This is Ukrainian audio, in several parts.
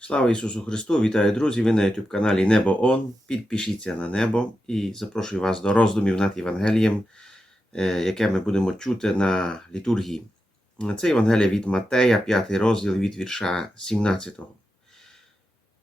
Слава Ісусу Христу! Вітаю друзі! Ви на YouTube каналі Небо Он. Підпишіться на небо і запрошую вас до роздумів над Євангелієм, е, яке ми будемо чути на літургії. Це Євангелія від Матея, 5 розділ від вірша 17.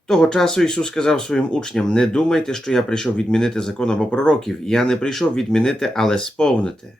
Того часу Ісус сказав своїм учням: Не думайте, що я прийшов відмінити закон або пророків. Я не прийшов відмінити, але сповнити.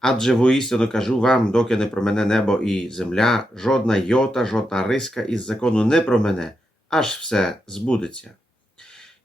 Адже воістину кажу вам, доки не промене небо і земля, жодна йота, жодна риска із закону не промене, аж все збудеться.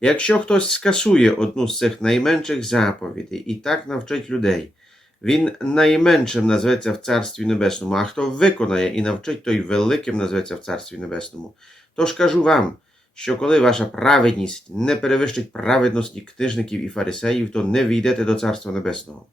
Якщо хтось скасує одну з цих найменших заповідей і так навчить людей, він найменшим назветься в Царстві Небесному, а хто виконає і навчить, той великим назветься в Царстві Небесному. Тож кажу вам, що коли ваша праведність не перевищить праведності книжників і фарисеїв, то не війдете до Царства Небесного.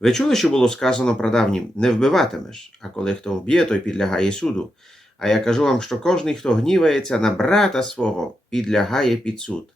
Ви чули, що було сказано прадавнім не вбиватимеш, а коли хто вб'є, той підлягає суду. А я кажу вам, що кожний, хто гнівається на брата свого, підлягає під суд.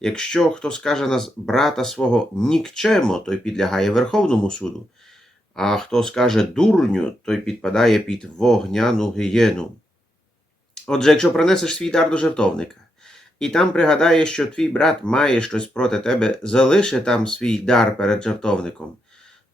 Якщо хто скаже на брата свого нікчемо, той підлягає Верховному суду, а хто скаже дурню, той підпадає під вогняну гієну. Отже, якщо принесеш свій дар до жертовника, і там пригадаєш, що твій брат має щось проти тебе, залиши там свій дар перед жертовником.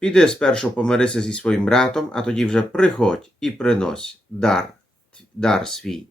Піди спершу помирися зі своїм братом, а тоді вже приходь і принось дар, дар свій.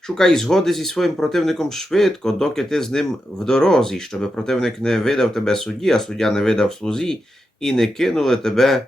Шукай згоди зі своїм противником швидко, доки ти з ним в дорозі, щоб противник не видав тебе судді, а суддя не видав слузі, і не кинули тебе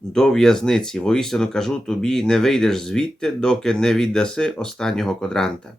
до в'язниці. Воістину кажу тобі, не вийдеш звідти, доки не віддаси останнього кодранта.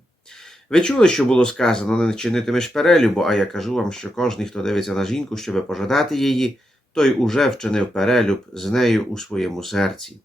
Ви чули, що було сказано, не чинитимеш перелюбу, а я кажу вам, що кожен, хто дивиться на жінку, щоб пожадати її, той уже вчинив перелюб з нею у своєму серці.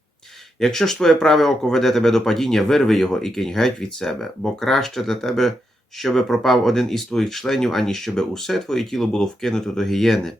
Якщо ж твоє праве око веде тебе до падіння, вирви його і кинь геть від себе, бо краще для тебе, щоби пропав один із твоїх членів, ані щоби усе твоє тіло було вкинуто до гієни.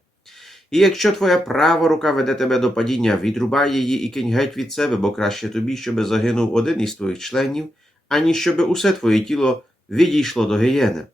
І якщо твоя права рука веде тебе до падіння, відрубай її і кинь геть від себе, бо краще тобі, щоби загинув один із твоїх членів, ані щоби усе твоє тіло відійшло до гієни.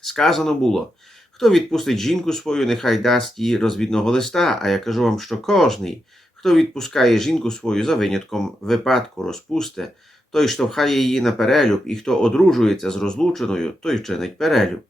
Сказано було. Хто відпустить жінку свою, нехай дасть їй розвідного листа, а я кажу вам, що кожний, хто відпускає жінку свою за винятком випадку розпусти, той штовхає її на перелюб, і хто одружується з розлученою, той чинить перелюб.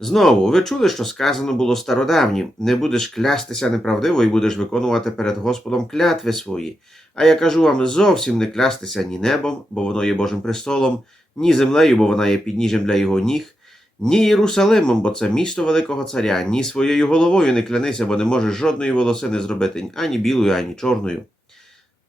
Знову, ви чули, що сказано було стародавнім не будеш клястися неправдиво і будеш виконувати перед Господом клятви свої. А я кажу вам зовсім не клястися ні небом, бо воно є Божим престолом, ні землею, бо вона є підніжжям для його ніг, ні Єрусалимом, бо це місто Великого Царя, ні своєю головою не клянися, бо не можеш жодної волосини зробити ані білою, ані чорною.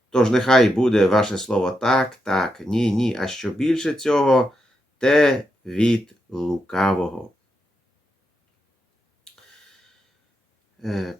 Тож нехай буде ваше слово так, так, ні, ні, а що більше цього, те від лукавого. Е,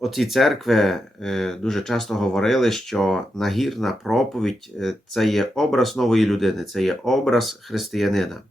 Оці церкви е, дуже часто говорили, що нагірна проповідь е, це є образ нової людини, це є образ християнина.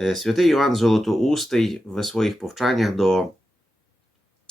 Е, Святий Йоанн Золотоустий в своїх повчаннях до,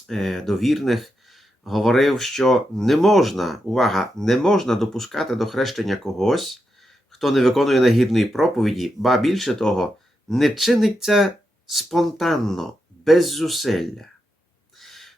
е, до вірних говорив, що не можна, увага, не можна допускати до хрещення когось, хто не виконує нагірної проповіді, ба більше того, не чинить це спонтанно, без зусилля.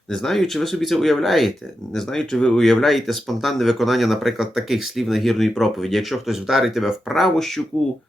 Не знаю, чи ви собі це уявляєте. Не знаю, чи ви уявляєте спонтанне виконання, наприклад, таких слів нагірної проповіді. Якщо хтось вдарить тебе в праву щуку,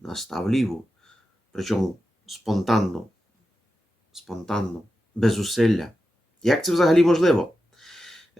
настав ліву. Причому спонтанно, спонтанно, без зусилля. Як це взагалі можливо?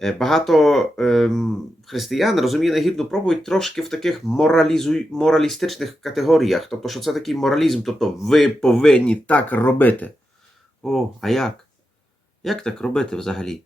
Е, Багато ем, християн розуміє нагірну проповідь трошки в таких моралізу... моралістичних категоріях. Тобто, що це такий моралізм, тобто ви повинні так робити. О, а як? Як так робити взагалі?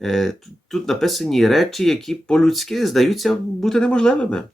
Е, тут- написані речі, які по-людськи здаються бути неможливими.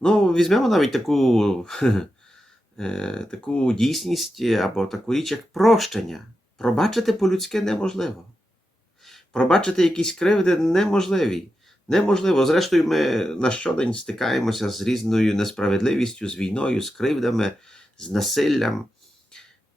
Ну, візьмемо навіть таку, таку дійсність або таку річ, як прощення. Пробачити по-людськи неможливо. Пробачити якісь кривди неможливі. Неможливо. Зрештою, ми на щодень стикаємося з різною несправедливістю, з війною, з кривдами, з насиллям.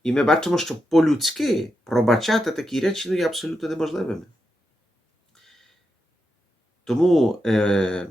І ми бачимо, що по-людськи пробачати такі речі ну, є абсолютно неможливими. Тому е,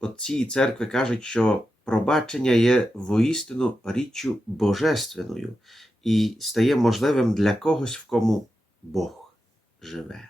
отці церкви кажуть, що пробачення є воістину річчю божественною і стає можливим для когось, в кому Бог живе.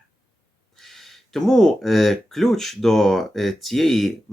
Тому е, ключ до е, цієї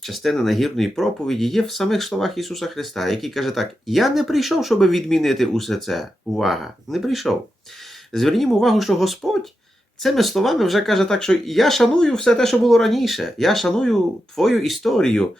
частини нагірної проповіді є в самих словах Ісуса Христа, який каже так: Я не прийшов, щоб відмінити усе це. Увага! Не прийшов. Звернімо увагу, що Господь цими словами вже каже так, що я шаную все те, що було раніше. Я шаную твою історію.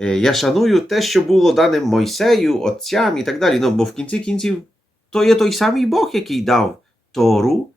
Е, Я шаную те, що було даним Мойсею, отцям і так далі. Ну, бо в кінці кінців то є той самий Бог, який дав Тору,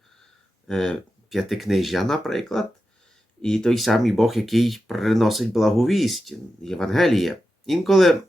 е, п'ятикнижжя, наприклад, і той самий Бог, який приносить благовість, Євангеліє. Інколи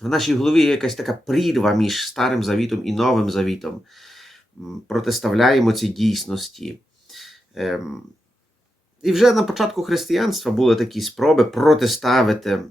в нашій голові є якась така прірва між Старим Завітом і Новим Завітом. Протиставляємо ці дійсності. І вже на початку християнства були такі спроби протиставити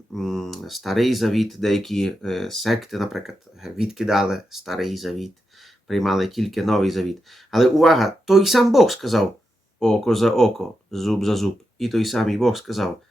Старий Завіт, деякі е, секти, наприклад, відкидали Старий Завіт, приймали тільки Новий Завіт. Але увага, той сам Бог сказав око за око, зуб за зуб. І той самий Бог сказав: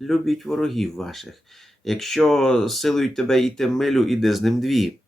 любіть ворогів ваших. Якщо силують тебе йти милю, іди з ним дві.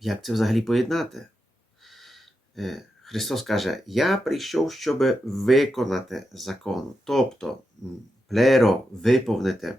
Як це взагалі поєднати? Христос каже: Я прийшов, щоб виконати закон. Тобто, плеро, виповнити,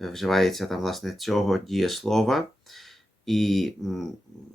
е, вживається там, власне, цього дієслова. І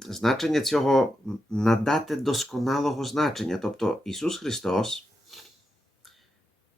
значення цього надати досконалого значення. Тобто Ісус Христос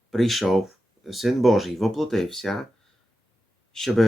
прийшов, Син Божий, воплотився, щоб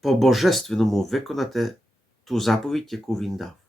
по-божественному виконати ту заповідь, яку Він дав.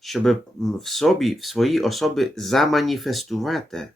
Щоб в собі, в своїй особі заманіфестувати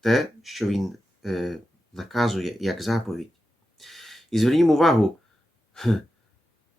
те, що Він е, наказує як заповідь. І звернімо увагу,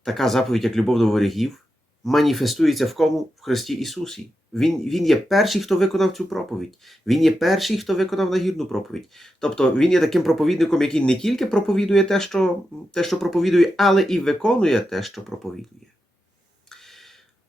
така заповідь, як любов до ворогів, маніфестується в кому? В Христі Ісусі. Він, він є перший, хто виконав цю проповідь. Він є перший, хто виконав нагірну проповідь. Тобто він є таким проповідником, який не тільки проповідує те, що, те, що проповідує, але і виконує те, що проповідує.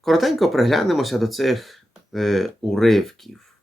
Коротенько приглянемося до цих е, уривків.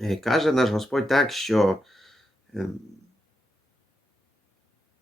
Е, каже наш Господь так, що е,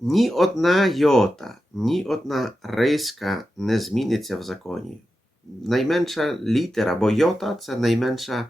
ні одна йота, ні одна риска не зміниться в законі. Найменша літера, бо йота це найменша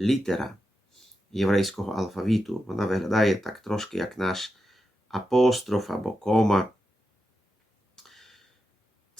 літера єврейського алфавіту. Вона виглядає так трошки як наш апостроф або кома.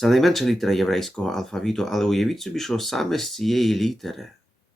Це найменша літера єврейського алфавіту, але уявіть собі, що саме з цієї літери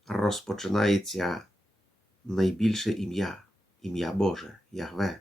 розпочинається найбільше ім'я, ім'я Боже, Ягве.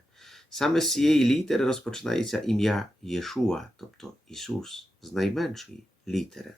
Саме з цієї літери розпочинається ім'я Єшуа, тобто Ісус, з найменшої літери.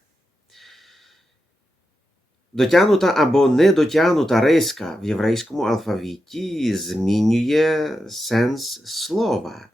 Дотянута або недотянута риска в єврейському алфавіті змінює сенс слова.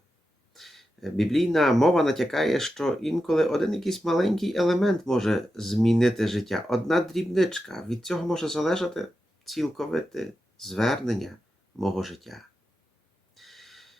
Біблійна мова натякає, що інколи один якийсь маленький елемент може змінити життя. Одна дрібничка. Від цього може залежати цілковите звернення мого життя.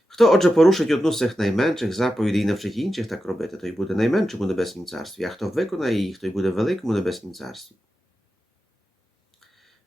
Хто, отже, порушить одну з цих найменших заповідей і навчить інших так робити, той буде найменшому небеснім царстві, а хто виконає їх, той буде великому небеснім царстві.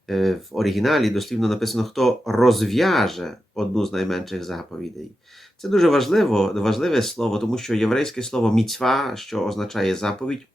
Е, В оригіналі дослівно написано, хто розв'яже одну з найменших заповідей. Це дуже важливо, важливе слово, тому що єврейське слово міцва, що означає заповідь,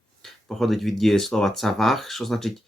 походить від дієслова цавах, що значить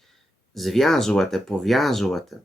зв'язувати, пов'язувати.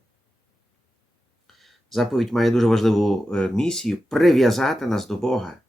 Заповідь має дуже важливу е, місію прив'язати нас до Бога.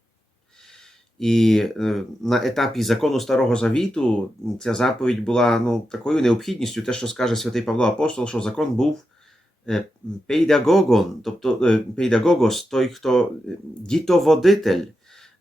І е, на етапі закону Старого Завіту ця заповідь була ну, такою необхідністю, те, що скаже святий Павло Апостол, що закон був е, пейдагогон, тобто е, пейдагогос, той, хто дітоводитель,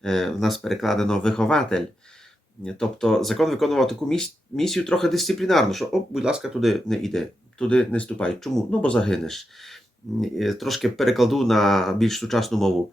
в нас перекладено вихователь. Тобто закон виконував таку місію трохи дисциплінарну, що, о, будь ласка, туди не йди, туди не ступай. Чому? Ну, бо загинеш. Трошки перекладу на більш сучасну мову.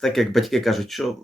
Так як батьки кажуть, що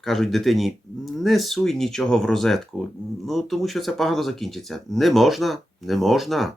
кажуть дитині, не суй нічого в розетку, ну тому що це погано закінчиться. Не можна, не можна.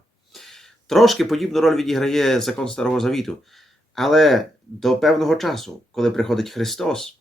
Трошки подібну роль відіграє закон Старого Завіту. Але до певного часу, коли приходить Христос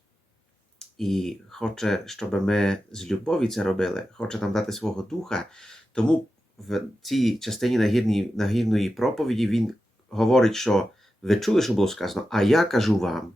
і хоче, щоб ми з любові це робили, хоче нам дати свого духа, тому в цій частині нагірної, нагірної проповіді він говорить, що ви чули, що було сказано, а я кажу вам.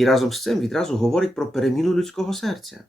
І разом з цим відразу говорить про переміну людського серця.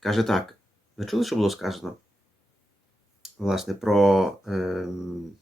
Каже так: ви чули, що було сказано? Власне, про ем,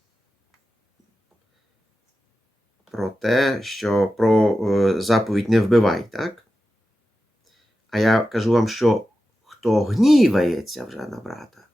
про те, що про е, заповідь не вбивай, так? А я кажу вам, що хто гнівається вже на брата,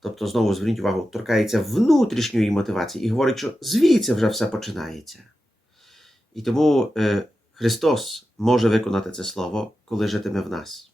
тобто, знову зверніть увагу, торкається внутрішньої мотивації і говорить, що звідси вже все починається. І тому е, Христос може виконати це слово, коли житиме в нас,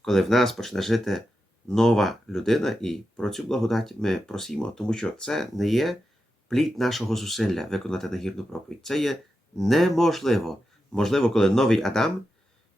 коли в нас почне жити нова людина, і про цю благодать ми просимо, тому що це не є плід нашого зусилля виконати нагірну проповідь. Це є неможливо. Можливо, коли новий Адам,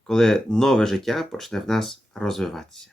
коли нове життя почне в нас розвиватися.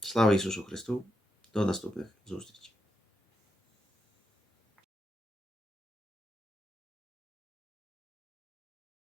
Слава Ісусу Христу! До наступних зустрічей!